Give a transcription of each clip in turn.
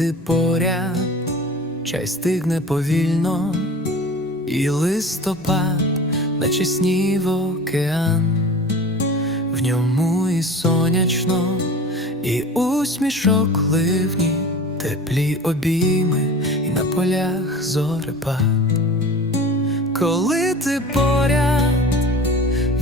ти поряд, чай стигне повільно, і листопад, наче снів океан, в ньому і сонячно, і усмішок ливні, теплі обійми, і на полях зорепад. Коли ти поряд,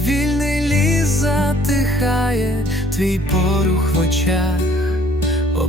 вільний ліс затихає, твій порух в очах,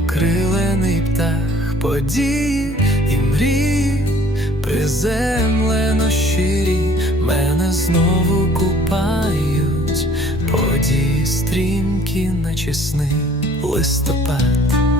окрилений птах, події і мрії, приземлено щирі, мене знову купають, події стрімкі, наче сни, листопад.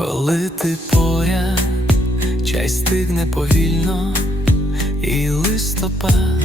Коли ти поряд, чай стигне повільно, і листопад,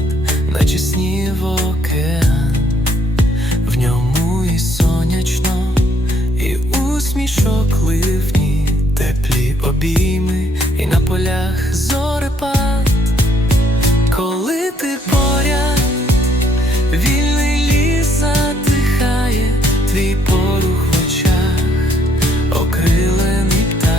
наче снів океан, в ньому і сонячно, і усмішок ливні, теплі обійми.